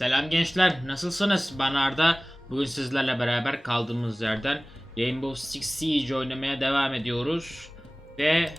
Selam gençler, nasılsınız? Ben Arda. Bugün sizlerle beraber kaldığımız yerden Rainbow Six Siege oynamaya devam ediyoruz. Ve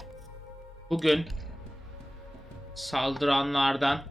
bugün saldıranlardan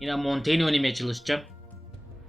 yine Montaigne oynamaya çalışacağım.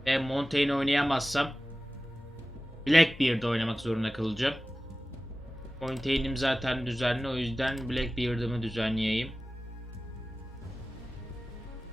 Ve Montaigne oynayamazsam Blackbeard'ı oynamak zorunda kalacağım. Montaigne'im zaten düzenli o yüzden Blackbeard'ımı düzenleyeyim.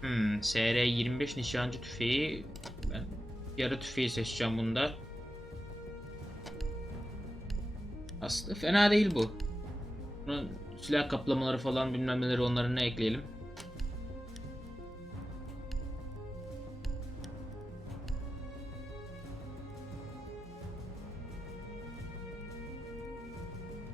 Hmm, SR25 nişancı tüfeği. Ben yarı tüfeği seçeceğim bunda. Aslında fena değil bu. Bunun silah kaplamaları falan bilmem neleri onlarına ekleyelim.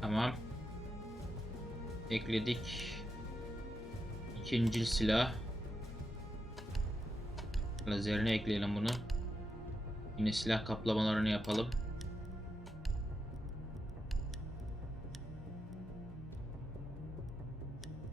Tamam. Ekledik. İkinci silah. Lazerine ekleyelim bunu. Yine silah kaplamalarını yapalım.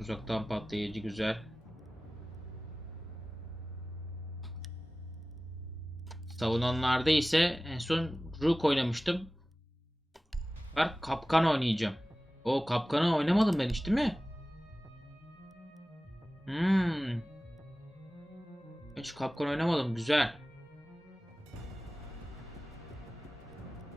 Uzaktan patlayıcı güzel. Savunanlarda ise en son Rook oynamıştım. Var kapkan oynayacağım. O kapkanı oynamadım ben hiç değil mi? Hmm. Hiç kapkan oynamadım. Güzel.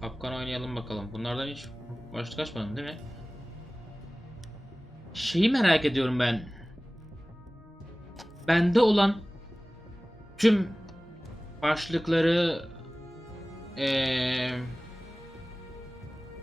Kapkan oynayalım bakalım. Bunlardan hiç başlık açmadım değil mi? Şeyi merak ediyorum ben. Bende olan tüm başlıkları eee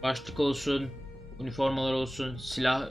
başlık olsun, üniformalar olsun, silah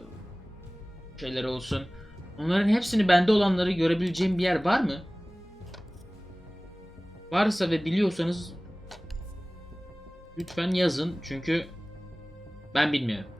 şeyleri olsun. Onların hepsini bende olanları görebileceğim bir yer var mı? Varsa ve biliyorsanız lütfen yazın çünkü ben bilmiyorum.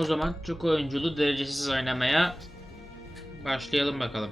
O zaman çok oyunculu derecesiz oynamaya başlayalım bakalım.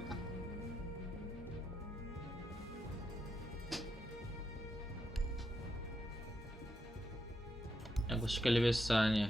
Yaklaşık 55 saniye.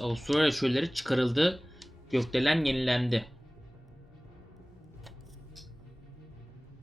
Avustralya çölleri çıkarıldı. Gökdelen yenilendi.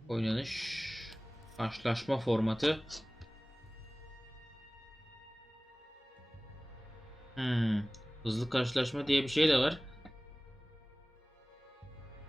Oynanış. Karşılaşma formatı. Hmm. Hızlı karşılaşma diye bir şey de var.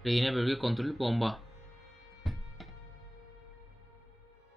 Rehine bölge kontrolü bomba.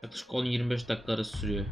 Yaklaşık 10-25 dakika arası sürüyor.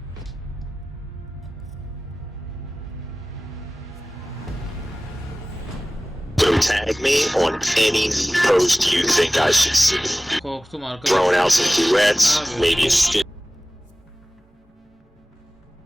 Tag me on any post you think I should see. Korktum Throwing arkadaşlar. out some duets, maybe a skin.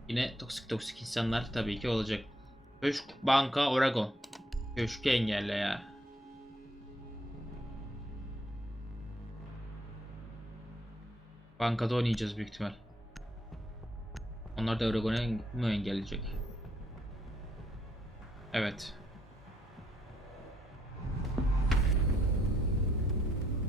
Yine toksik toksik insanlar tabii ki olacak. Köşk Banka Oregon. Köşkü engelle ya. Bankada oynayacağız büyük ihtimal. Onlar da Oregon'u mu engelleyecek? Evet.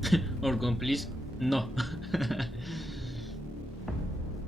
Oregon please. No.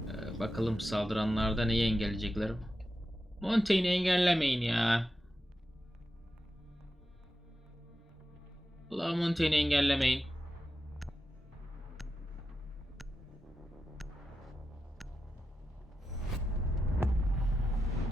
Ee, Bakalım saldıranlarda neyi engelleyecekler. Montaigne'i engellemeyin ya. Allah Montaigne'i engellemeyin.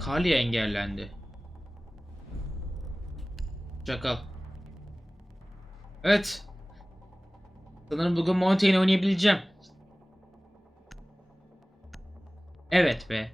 Kali engellendi. Çakal. Evet. Sanırım bugün Montaigne oynayabileceğim. Evet be.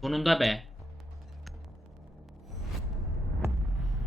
Sonunda be.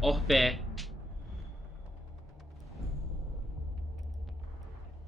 Oh be.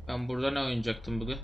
Ben burada ne oynayacaktım bugün?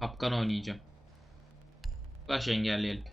Kapkan oynayacağım. Flash engelleyelim.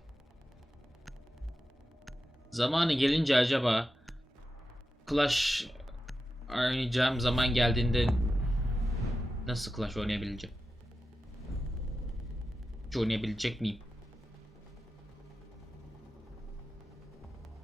Zamanı gelince acaba Clash oynayacağım zaman geldiğinde nasıl Clash oynayabileceğim? Hiç oynayabilecek miyim?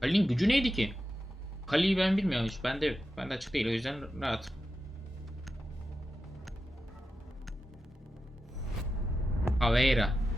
Kali'nin gücü neydi ki? Kali'yi ben bilmiyorum hiç. Ben de ben de açık değil o yüzden rahat. Aveira.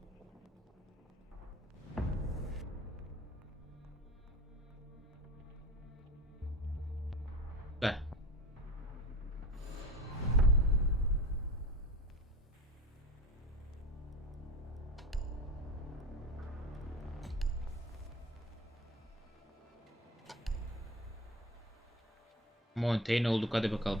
Montaigne olduk hadi bakalım.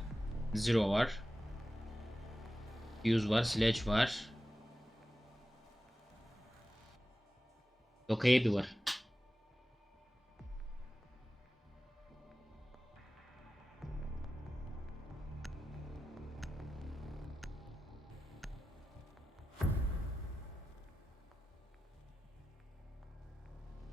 Zero var. Fuse var, Sledge var. Dokaebi var.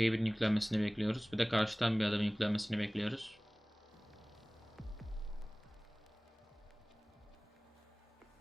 Dokaebi'nin yüklenmesini bekliyoruz. Bir de karşıdan bir adamın yüklenmesini bekliyoruz.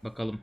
Bakalım.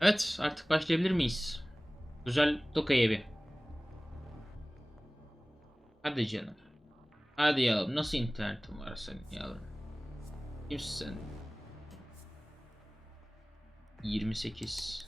Evet, artık başlayabilir miyiz? Güzel Dokaebi. Hadi canım. Hadi yavrum, nasıl internetin var senin yavrum? Kimsin sen? 28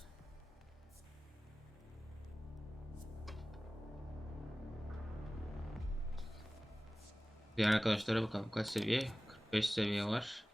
Diğer arkadaşlara bakalım kaç seviye? 45 seviye var.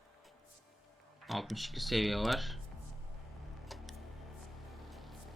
62 seviye var.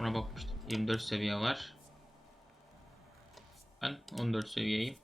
Ona bakmıştım. 24 seviye var. Ben 14 seviyeyim.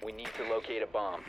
We need to locate a bomb.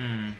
Hmm.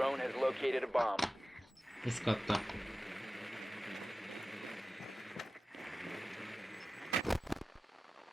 Drone has located a bomb. Üst katta.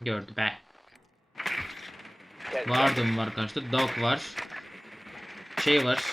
Gördü be. Vardım var karşıda. Dog var. Şey var.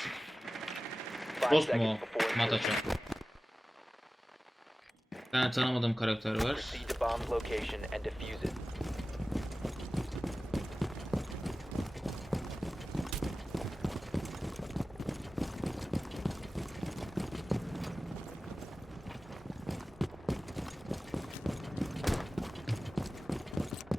Ghost mu o? Mataça. tane tanımadığım karakter var.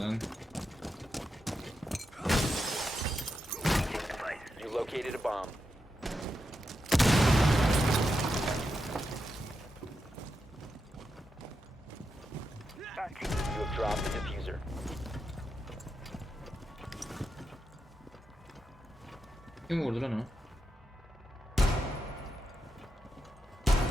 Proceed to bomb's location and defuse it. Buradan. You located a bomb. You have dropped the diffuser. Kim vurdu lan o?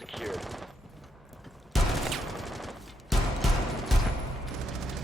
Secured.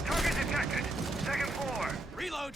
Target detected. Second floor. Reload.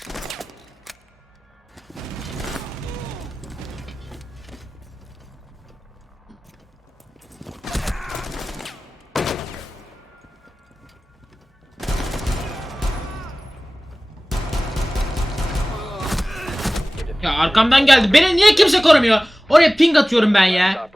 Ya arkamdan geldi. Beni niye kimse korumuyor? Oraya ping atıyorum ben ya.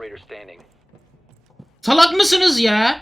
Salak mısınız ya?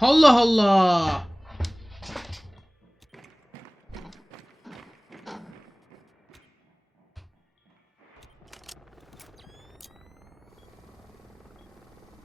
Allah Allah.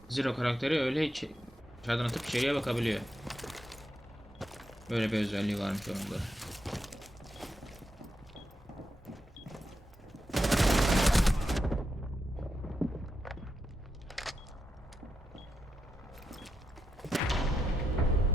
Zero karakteri öyle dışarıdan atıp içeriye bakabiliyor. Böyle bir özelliği varmış onun da.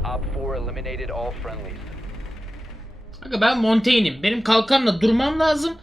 Op 4 eliminated all friendlies. Kanka ben Montaigne'im. Benim kalkanla durmam lazım.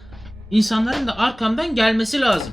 İnsanların da arkamdan gelmesi lazım.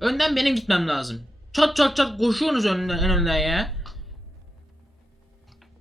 Önden benim gitmem lazım. Çat çat çat koşuyorsunuz önden, en önden ya.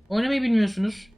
Oynamayı bilmiyorsunuz.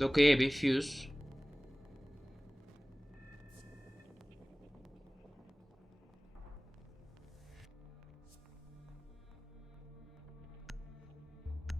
Doka'ya bir fuse.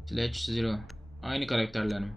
Sledge Zero. Aynı karakterler mi?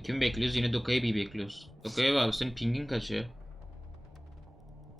Yani kimi bekliyoruz? Yine Doka'yı bir bekliyoruz. Doka'ya abi senin pingin kaç?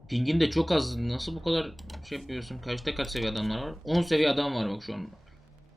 Pingin de çok az. Nasıl bu kadar şey yapıyorsun? Kaçta kaç seviye adamlar var? 10 seviye adam var bak şu an.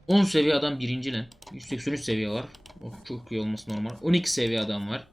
10 seviye adam birinci lan. 183 seviye var. O çok iyi olması normal. 12 seviye adam var.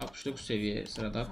69 seviye sırada.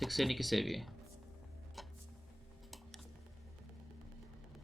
82 seviye.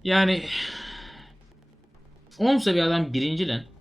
Yani 10 seviye adam birinci lan.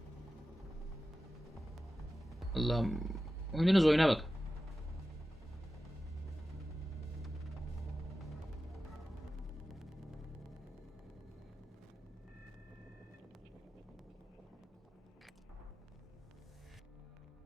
Allah'ım. Oynadığınız oyuna bak.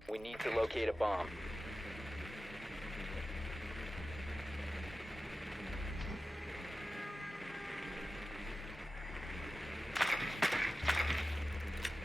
We need to locate a bomb.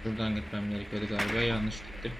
Buradan gitmem gerekiyordu galiba. Yanlış gittim.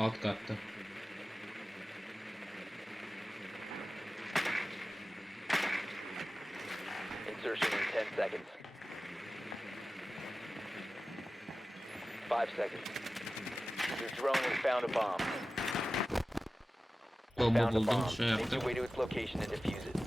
Alt katta. Insertion in 10 seconds. 5 seconds. Your drone has found a bomb. Bomba Found a bomb. şey Make your way to its location and defuse it.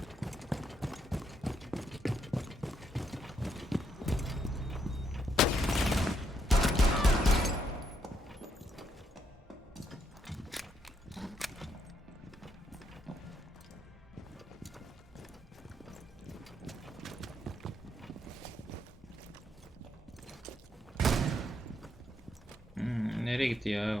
Nereye gitti ya?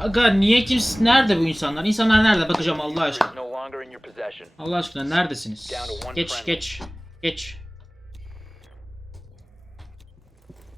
Aga niye kimse nerede bu insanlar? İnsanlar nerede? Bakacağım Allah aşkına. Longer in your possession. Allah aşkına neredesiniz? Geç geç. Geç.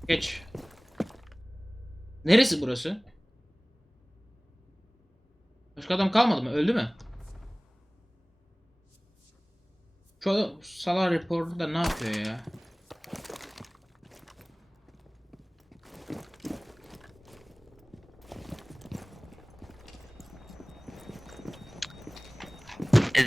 Geç. Neresi burası? Başka adam kalmadı mı? Öldü mü? Şu Salah reporter da ne yapıyor ya?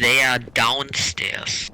They are downstairs.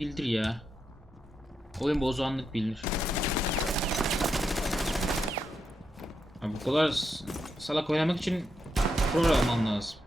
Bildir ya. Oyun bozanlık bildir. Abi bu kadar salak oynamak için pro olman lazım.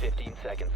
Fifteen seconds.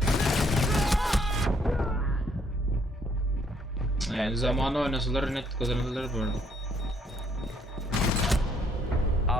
Yani zamanı oynasalar net kazanırlar bu arada.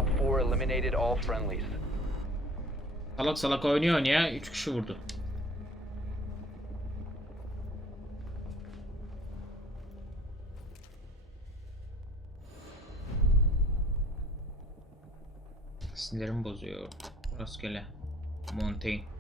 Op 4 eliminated all friendlies. Salak salak oynuyor ya 3 kişi vurdu. Sinirim bozuyor. Rastgele. Montaigne.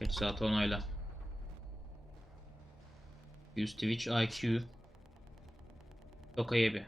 Teçhizatı onayla. 100 Twitch IQ. Tokayebi.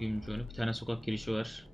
Büyümcü önü. Bir tane sokak girişi var.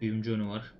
Büyümcü önü var.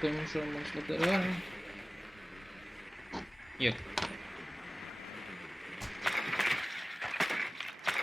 Koymuş olmaçlıkları var mı? Yok.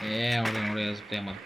Eee oradan oraya zıplayamadım.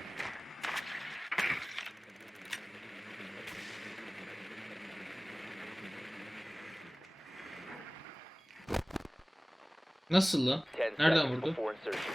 Nasıl lan? 10 Nereden vurdu? before insertion.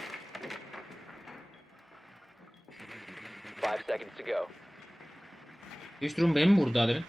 5 seconds to go. Üç durum benim mi vurdu daha demin?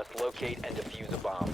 Must locate and defuse a bomb.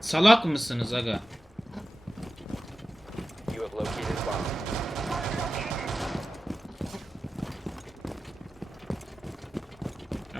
Salak mısınız aga? You have located bomb.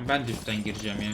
Ben de üstten gireceğim ya.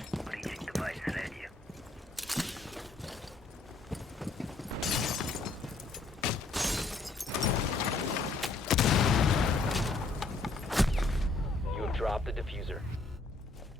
You have dropped the diffuser.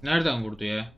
Nereden vurdu ya?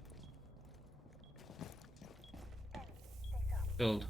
Ne oldu?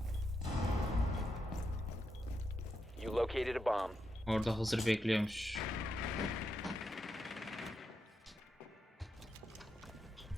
You located a bomb. Orada hazır bekliyormuş.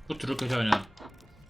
Bu turu kötü oynadım.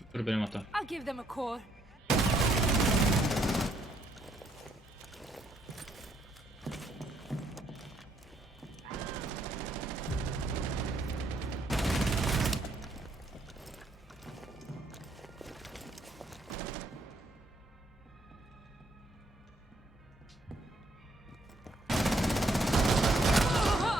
Bu turu benim hatam. I'll give them a call.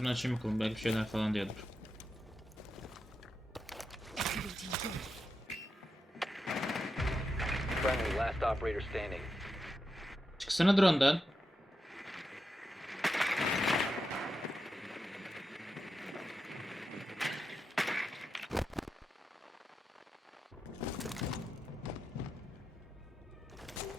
Kutusunu açayım bakalım belki şeyler falan diyordur. Çıksana drone'dan.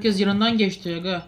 Herkes yanından geçti aga.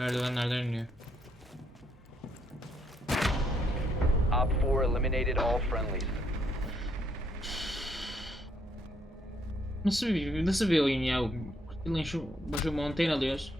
Merdivenlerden iniyor. Op 4 eliminated all friendlies. Nasıl bir nasıl bir oyun ya? Yılın şu başı Montaigne alıyoruz.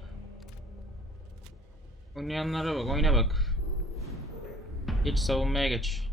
Oynayanlara bak, oyuna bak. Geç savunmaya geç.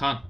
Kapkan.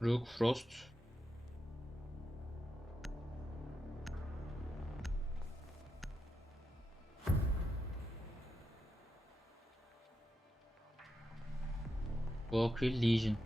Rook Frost. Valkyrie Legion.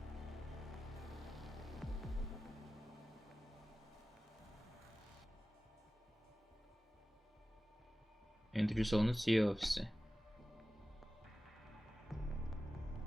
Endüstri salonu CEO ofisi.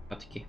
Kat 2.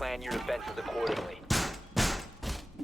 Plan your defenses accordingly.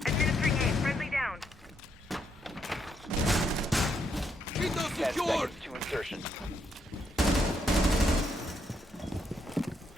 Administering aid. Friendly down. Kito secured. to insertion.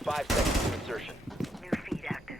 5 seconds to insertion. New feed active.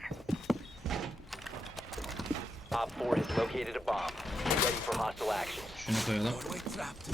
Op 4 has located a bomb. Be ready for hostile action. Şunu koyalım. Doorway trapped.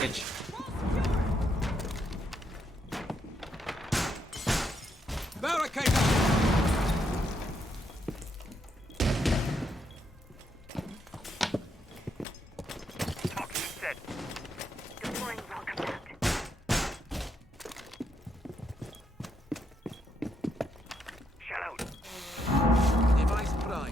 Geç.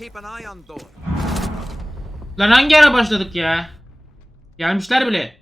Keep. Lan hangi ara başladık ya? Gelmişler bile.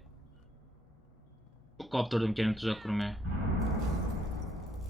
Çok kaptırdım kendimi tuzak kurmaya.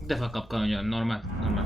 İlk defa kapkan oynuyorum normal normal.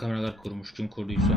Kameralar kurmuş kim kurduysa.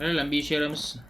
Lan bir işe yaramışsın.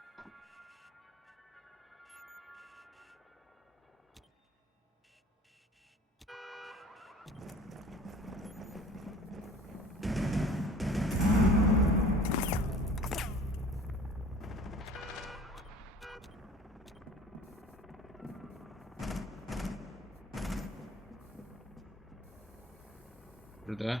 Burada.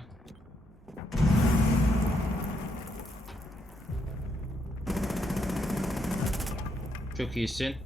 Çok iyisin.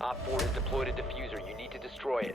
Op 4 has deployed a diffuser. You need to destroy it.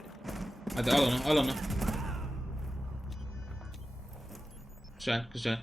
Hadi al onu, al onu. Güzel, güzel.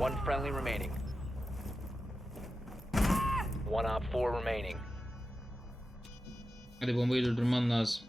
One friendly remaining. One Op 4 remaining. Hadi bombayı durdurman lazım.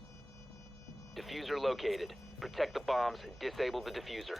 Diffuser located. Protect the bombs. Disable the diffuser.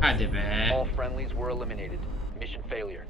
Hadi be. All friendlies were eliminated. Mission failure.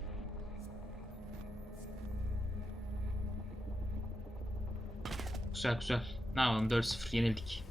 Güzel güzel. Ne yapalım 4-0 yenildik.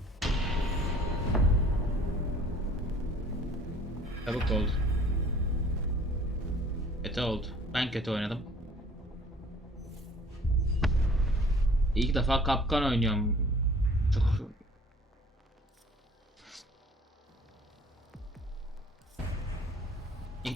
Çabuk oldu. Kötü oldu. Ben kötü oynadım. İlk defa kapkan oynuyorum.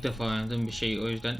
İlk defa oynadığım bir şey o yüzden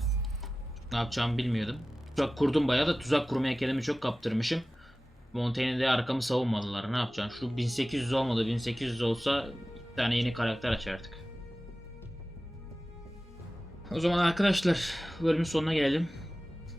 ne yapacağımı bilmiyordum. Tuzak kurdum bayağı da tuzak kurmaya kendimi çok kaptırmışım. Montaigne'de arkamı savunmadılar. Ne yapacağım? Şu 1800 olmadı. 1800 olsa bir tane yeni karakter açardık. O zaman arkadaşlar bölümün sonuna gelelim.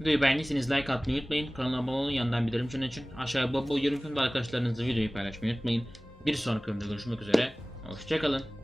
Videoyu beğendiyseniz like atmayı unutmayın. Kanala abone olun yandan bildirim için için. Aşağıya baba yorum ve arkadaşlarınızla videoyu paylaşmayı unutmayın. Bir sonraki bölümde görüşmek üzere. Hoşçakalın.